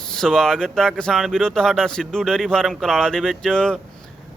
ਸਵਾਗਤ ਆ ਕਿਸਾਨ ਵੀਰੋ, ਤੁਹਾਡਾ ਸਿੱਧੂ ਡੇਅਰੀ ਫਾਰਮ ਕਲਾਲਾ ਦੇ ਵਿੱਚ।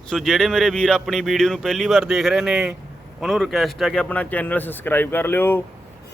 ਸੋ ਜਿਹੜੇ ਮੇਰੇ ਵੀਰ ਆਪਣੀ ਵੀਡੀਓ ਨੂੰ ਪਹਿਲੀ ਵਾਰ ਦੇਖ ਰਹੇ ਨੇ, ਉਹਨੂੰ ਰਿਕਵੈਸਟ ਆ ਕਿ ਆਪਣਾ ਚੈਨਲ ਸਬਸਕ੍ਰਾਈਬ ਕਰ ਲਿਓ।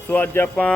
ਸੋ ਅੱਜ ਆਪਾਂ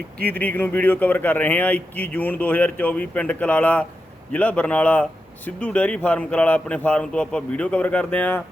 21 ਤਰੀਕ ਨੂੰ ਵੀਡੀਓ ਕਵਰ ਕਰ ਰਹੇ ਹਾਂ 21 ਜੂਨ 2024 ਪਿੰਡ ਕਲਾਲਾ, ਜ਼ਿਲ੍ਹਾ ਬਰਨਾਲਾ, ਸਿੱਧੂ ਡੇਅਰੀ ਫਾਰਮ ਕਲਾਲਾ ਆਪਣੇ ਫਾਰਮ ਤੋਂ ਆਪਾਂ ਵੀਡੀਓ ਕਵਰ ਕਰਦੇ ਹਾਂ।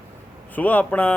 ਸਵੇਰ ਆਪਣਾ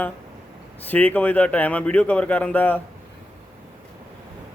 6 ਵਜੇ ਦਾ ਟਾਈਮ ਆ ਵੀਡੀਓ ਕਵਰ ਕਰਨ ਦਾ।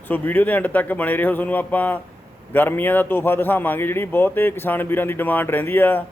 ਸੋ ਵੀਡੀਓ ਦੇ ਐਂਡ ਤੱਕ ਬਣੇ ਰਹੋ, ਤੁਹਾਨੂੰ ਆਪਾਂ ਗਰਮੀਆਂ ਦਾ ਤੋਹਫਾ ਦਿਖਾਵਾਂਗੇ, ਜਿਹੜੀ ਬਹੁਤੇ ਕਿਸਾਨ ਵੀਰਾਂ ਦੀ ਡਿਮਾਂਡ ਰਹਿੰਦੀ ਆ,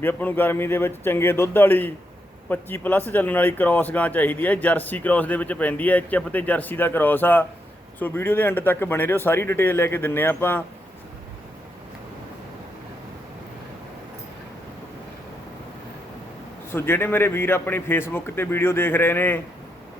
ਵੀ ਆਪਾਂ ਨੂੰ ਗਰਮੀ ਦੇ ਵਿੱਚ ਚੰਗੇ ਦੁੱਧ ਵਾਲੀ 25 ਪਲੱਸ ਚੱਲਣ ਵਾਲੀ ਕ੍ਰਾਸ ਗਾਂ ਚਾਹੀਦੀ ਹੈ ਜਰਸੀ ਕ੍ਰਾਸ ਦੇ ਵਿੱਚ ਪੈਂਦੀ ਹੈ ਐਚਐਫ ਤੇ ਜਰਸੀ ਦਾ ਕ੍ਰਾਸ ਆ। ਸੋ ਵੀਡੀਓ ਦੇ ਐਂਡ ਤੱਕ ਬਣੇ ਰਹੋ, ਸਾਰੀ ਡਿਟੇਲ ਲੈ ਕੇ ਦਿੰਨੇ ਆ ਆਪਾਂ। ਸੋ ਜਿਹੜੇ ਮੇਰੇ ਵੀਰ ਆਪਣੀ ਫੇਸਬੁੱਕ ਤੇ ਵੀਡੀਓ ਦੇਖ ਰਹੇ ਨੇ,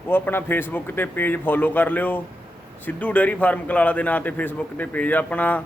ਉਹ ਆਪਣਾ ਫੇਸਬੁੱਕ ਤੇ ਪੇਜ ਫੋਲੋ ਕਰ ਲਿਓ। ਸਿੱਧੂ ਡੇਅਰੀ ਫਾਰਮ ਕਲਾਲਾ ਦੇ ਨਾਂ ਤੇ ਫੇਸਬੁੱਕ ਤੇ ਪੇਜ ਆਪਣਾ।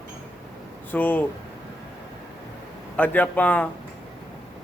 ਸੋ, ਅੱਜ ਆਪਾਂ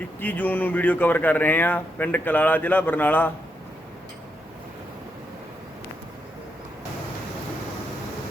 21 ਜੂਨ ਨੂੰ ਵੀਡੀਓ ਕਵਰ ਕਰ ਰਹੇ ਹਾਂ ਪਿੰਡ ਕਲਾਲਾ, ਜ਼ਿਲ੍ਹਾ ਬਰਨਾਲਾ।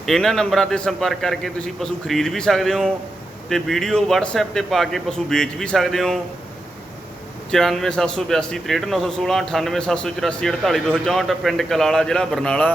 ਇਹਨਾਂ ਨੰਬਰਾਂ ਤੇ ਸੰਪਰਕ ਕਰਕੇ ਤੁਸੀਂ ਪਸ਼ੂ ਖਰੀਦ ਵੀ ਸਕਦੇ ਹੋ ਤੇ ਵੀਡੀਓ WhatsApp ਤੇ ਪਾ ਕੇ ਪਸ਼ੂ ਵੇਚ ਵੀ ਸਕਦੇ ਹੋ। 94782 63916 98784 48264 ਪਿੰਡ ਕਲਾਲਾ, ਜ਼ਿਲ੍ਹਾ ਬਰਨਾਲਾ।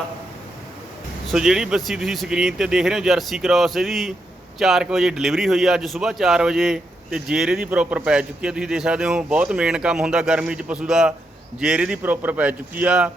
ਸੋ ਜਿਹੜੀ ਬੱਸੀ ਤੁਸੀਂ ਸਕਰੀਨ ਤੇ ਦੇਖ ਰਹੇ ਹੋ, ਜਰਸੀ ਕ੍ਰਾਸ, ਇਹਦੀ 4 ਵਜੇ ਡਿਲੀਵਰੀ ਹੋਈ ਆ, ਅੱਜ ਸਵੇਰ 4 ਵਜੇ, ਤੇ ਜੇਰੇ ਦੀ ਪ੍ਰੋਪਰ ਪੈ ਚੁੱਕੀ ਆ, ਤੁਸੀਂ ਦੇਖ ਸਕਦੇ ਹੋ, ਬਹੁਤ ਮੇਨ ਕੰਮ ਹੁੰਦਾ ਗਰਮੀ 'ਚ ਪਸ਼ੂ ਦਾ, ਜ਼ੇਰੇ ਦੀ ਪ੍ਰੋਪਰ ਪੈ ਚੁੱਕੀ ਆ,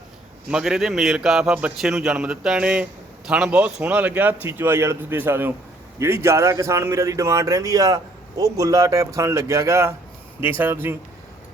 ਮਗਰ ਇਹਦੇ ਮੇਲ ਕਾਫ ਆ, ਬੱਚੇ ਨੂੰ ਜਨਮ ਦਿੱਤਾ ਇਹਨੇ, ਥਣ ਬਹੁਤ ਸੋਹਣਾ ਲੱਗਿਆ, ਹੱਥੀ ਚਵਾਈ ਵਾਲਾ ਤੁਸੀਂ ਦੇਖ ਸਕਦੇ ਹੋ, ਜਿਹੜੀ ਜ਼ਿਆਦਾ ਕਿਸਾਨ ਮੇਰਾ ਦੀ ਡਿਮਾਂਡ ਰਹਿੰਦੀ ਆ, ਉਹ ਗੁੱਲਾ ਟਾਈਪ ਥਣ ਲੱਗਿਆਗਾ ਦੇਖ ਸਕਦੇ ਹੋ ਤੁਸੀਂ,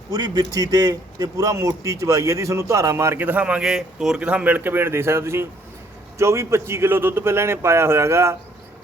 ਪੂਰੀ ਬਿੱਥੀ ਤੇ ਤੇ ਪੂਰਾ ਮੋਟੀ ਚਵਾਈ ਇਹਦੀ ਤੁਹਾਨੂੰ ਧਾਰਾ ਮਾਰ ਕੇ ਦਿਖਾਵਾਂਗੇ ਤੋੜ ਕੇ ਦਿਖਾ ਕੇ ਵੇਣ ਦੇ ਸਕਦੇ ਹੋ ਤੁਸੀਂ। 24 25 ਕਿਲੋ ਦੁੱਧ ਪਹਿਲਾਂ ਇਹਨੇ ਪਾਇਆ ਹੋਇਆਗਾ।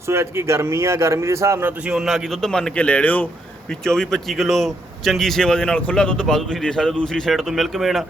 ਸੋ ਐਤ ਕੀ ਗਰਮੀ ਆ, ਗਰਮੀ ਦੇ ਹਿਸਾਬ ਨਾਲ ਤੁਸੀਂ ਉਹਨਾਂ ਕੀ ਦੁੱਧ ਮੰਨ ਕੇ ਲੈ ਲਿਓ ਵੀ 24 25 ਕਿਲੋ ਚੰਗੀ ਸੇਵਾ ਦੇ ਨਾਲ ਖੁੱਲਾ ਦੁੱਧ ਪਾ ਤੁਸੀਂ ਦੇ ਸਕਦੇ ਹੋ, ਦੂਸਰੀ ਸਾਈਡ ਤੋਂ ਮਿਲਕ ਵੇਣ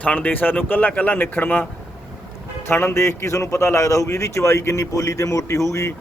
ਥਣ ਦੇਖ ਸਕਦੇ ਹੋ ਕੱਲਾ ਕੱਲਾ ਨਿਖੜਵਾ। ਥਣ ਦੇਖ ਕੇ ਤੁਹਾਨੂੰ ਪਤਾ ਲੱਗਦਾ ਹੋਊ ਵੀ ਇਹਦੀ ਚਵਾਈ ਕਿੰਨੀ ਪੋਲੀ ਤੇ ਮੋਟੀ ਹੋਊਗੀ।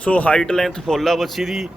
ਸੋ ਹਾਈਟ ਲੈਂਥ ਫੁੱਲ ਆ ਬੱਚੀ ਦੀ।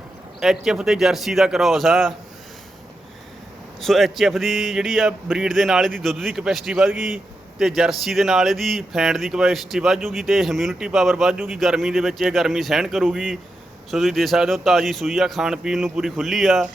ਐਚਐਫ ਤੇ ਜਰਸੀ ਦਾ ਕ੍ਰਾਸ ਆ। ਸੋ ਐਚਐਫ ਦੀ ਜਿਹੜੀ ਆ ਬਰੀਡ ਦੇ ਨਾਲ ਇਹਦੀ ਦੁੱਧ ਦੀ ਕਪੈਸਿਟੀ ਵੱਧ ਗਈ। ਤੇ ਜਰਸੀ ਦੇ ਨਾਲ ਇਹਦੀ ਫੈਂਟ ਦੀ ਕਪੈਸਿਟੀ ਵੱਧ ਜੂਗੀ ਤੇ ਇਮਿਊਨਿਟੀ ਪਾਵਰ ਵੱਧ ਜੂਗੀ, ਗਰਮੀ ਦੇ ਵਿੱਚ ਇਹ ਗਰਮੀ ਸਹਿਣ ਕਰੂਗੀ। ਸੋ ਤੁਸੀਂ ਦੇਖ ਸਕਦੇ ਹੋ ਤਾਜੀ ਸੂਈ ਆ, ਖਾਣ ਪੀਣ ਨੂੰ ਪੂਰੀ ਖੁੱਲੀ ਆ।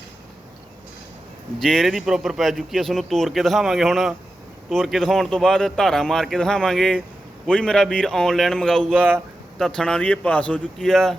ਜੇਰ ਇਹਦੀ ਪ੍ਰੋਪਰ ਪੈ ਚੁੱਕੀ ਆ ਤੁਹਾਨੂੰ ਤੋੜ ਕੇ ਦਿਖਾਵਾਂਗੇ ਹੁਣ। ਤੋੜ ਕੇ ਦਿਖਾਉਣ ਤੋਂ ਬਾਅਦ ਧਾਰਾ ਮਾਰ ਕੇ ਦਿਖਾਵਾਂਗੇ। ਕੋਈ ਮੇਰਾ ਵੀਰ ਆਨਲਾਈਨ ਮੰਗਾਊਗਾ ਤਾਂ ਥਣਾ ਦੀ ਇਹ ਪਾਸ ਹੋ ਚੁੱਕੀ ਆ।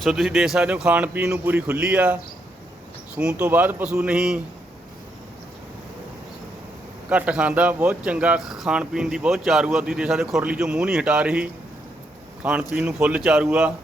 ਸੋ ਤੁਸੀਂ ਦੇਖ ਸਕਦੇ ਹੋ, ਖਾਣ ਪੀਣ ਨੂੰ ਪੂਰੀ ਖੁੱਲੀ ਆ। ਸੂਣ ਤੋਂ ਬਾਅਦ ਪਸ਼ੂ ਨਹੀਂ ਘੱਟ ਖਾਂਦਾ, ਬਹੁਤ ਚੰਗਾ ਖਾਣ ਪੀਣ ਦੀ ਬਹੁਤ ਚਾਰੂ ਆ, ਤੁਸੀਂ ਦੇਖ ਸਕਦੇ ਖੁਰਲੀ ਚੋਂ ਮੂੰਹ ਨਹੀਂ ਹਟਾ ਰਹੀ। ਖਾਣ ਪੀਣ ਨੂੰ ਫੁੱਲ ਚਾਰੂ ਆ।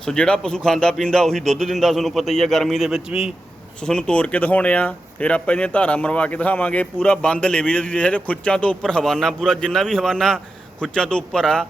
ਸੋ ਜਿਹੜਾ ਪਸ਼ੂ ਖਾਂਦਾ ਪੀਂਦਾ ਉਹੀ ਦੁੱਧ ਦਿੰਦਾ, ਤੁਹਾਨੂੰ ਪਤਾ ਹੀ ਆ ਗਰਮੀ ਦੇ ਵਿੱਚ ਵੀ। ਸੋ ਤੁਹਾਨੂੰ ਤੋੜ ਕੇ ਦਿਖਾਉਣੇ ਆ, ਫਿਰ ਆਪਾਂ ਇਹਦੀਆਂ ਧਾਰਾਂ ਮਰਵਾ ਕੇ ਦਿਖਾਵਾਂਗੇ। ਪੂਰਾ ਬੰਦ ਲੇਵੀ ਦੇ, ਤੁਸੀਂ ਦੇਖ ਸਕਦੇ ਖੁੱਚਾਂ ਤੋਂ ਉੱਪਰ ਹਵਾਨਾ, ਪੂਰਾ ਜਿੰਨਾ ਵੀ ਹਵਾਨਾ ਖੁੱਚਾਂ ਤੋਂ ਉੱਪਰ ਆ।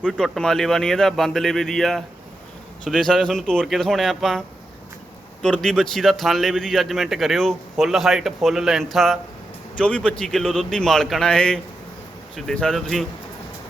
ਕੋਈ ਟੁੱਟਮਾ ਲੇਵਾ ਨਹੀਂ ਇਹਦਾ, ਬੰਦ ਲੇਵੇ ਦੀ ਆ। ਸੋ ਦੇਖ ਸਕਦੇ ਤੁਹਾਨੂੰ ਤੋੜ ਕੇ ਦਿਖਾਉਣੇ ਆ ਆਪਾਂ। ਤੁਰਦੀ ਬੱਚੀ ਦਾ ਥਣ ਦੀ ਜੱਜਮੈਂਟ ਕਰਿਓ। ਫੁੱਲ ਹਾਈਟ ਫੁੱਲ ਲੈਂਥ ਆ। 24 25 ਕਿਲੋ ਦੁੱਧ ਦੀ ਮਾਲਕਣ ਆ ਇਹ। ਤੁਸੀਂ ਦੇਖ ਸਕਦੇ ਹੋ ਤੁਸੀਂ,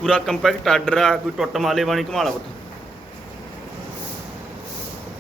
ਪੂਰਾ ਕੰਪੈਕਟ ਆਰਡਰ ਆ, ਕੋਈ ਟੁੱਟ ਮਾਲੇ ਵਾਣੀ ਘਮਾਲਾ ਪੁੱਤ।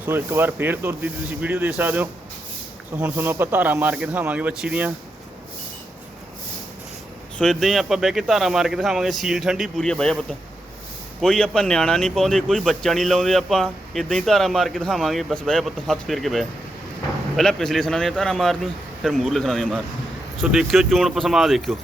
ਸੋ ਇੱਕ ਵਾਰ ਫੇਰ ਤੁਰਦੀ ਦੀ ਤੁਸੀਂ ਵੀਡੀਓ ਦੇਖ ਸਕਦੇ ਹੋ। ਸੋ ਹੁਣ ਤੁਹਾਨੂੰ ਆਪਾਂ ਧਾਰਾ ਮਾਰ ਕੇ ਦਿਖਾਵਾਂਗੇ ਬੱਚੀ ਦੀਆਂ। ਸੋ ਇਦਾਂ ਹੀ ਆਪਾਂ ਬਹਿ ਕੇ ਧਾਰਾ ਮਾਰ ਕੇ ਦਿਖਾਵਾਂਗੇ। ਸੀਲ ਠੰਡੀ ਪੂਰੀ ਆ ਬਹਿ ਜਾ ਪੁੱਤ। ਕੋਈ ਆਪਾਂ ਨਿਆਣਾ ਨਹੀਂ ਪਾਉਂਦੇ, ਕੋਈ ਬੱਚਾ ਨਹੀਂ ਲਾਉਂਦੇ, ਆਪਾਂ ਇਦਾਂ ਹੀ ਧਾਰਾ ਮਾਰ ਕੇ ਦਿਖਾਵਾਂਗੇ, ਬਸ ਬਹਿ ਜਾ ਪੁੱਤ, ਹੱਥ ਫੇਰ ਕੇ ਬਹਿ। ਪਹਿਲਾਂ ਪਿਛਲੇ ਸਨਾਂ ਦੀਆਂ ਧਾਰਾ ਮਾਰਨੀ, ਫਿਰ ਮੂਹਰਲੇ ਸਨਾਂ ਦੀਆਂ ਮਾਰ ਸੋ ਦੇਖਿਓ, ਚੋਣ ਪਸਮਾ ਦੇਖਿਓ।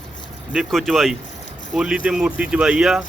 ਦੇਖੋ ਚਵਾਈ, ਪੋਲੀ ਤੇ ਮੋਟੀ ਚਵਾਈ ਆ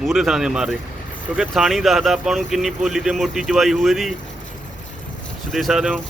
ਮੂਹਰੇ ਥਾਂ ਦੇ ਮਾਰੇ ਕਿਉਂਕਿ ਥਾਣੀ ਦੱਸਦਾ ਆਪਾਂ ਨੂੰ ਕਿੰਨੀ ਪੋਲੀ ਤੇ ਮੋਟੀ ਚਵਾਈ ਹੋਊ ਇਹਦੀ। ਦੇ ਸਕਦੇ ਹੋ।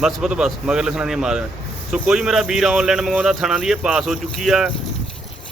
ਬਸ ਪੁੱਤ, ਬਸ ਮਗਰ ਥਾਂ ਦੀਆਂ ਮਾਰਦੇ ਸੋ ਕੋਈ ਮੇਰਾ ਵੀਰ ਆਨਲਾਈਨ ਮੰਗਾਉਂਦਾ, ਥਾਣਾ ਦੀ ਇਹ ਪਾਸ ਹੋ ਚੁੱਕੀ ਆ।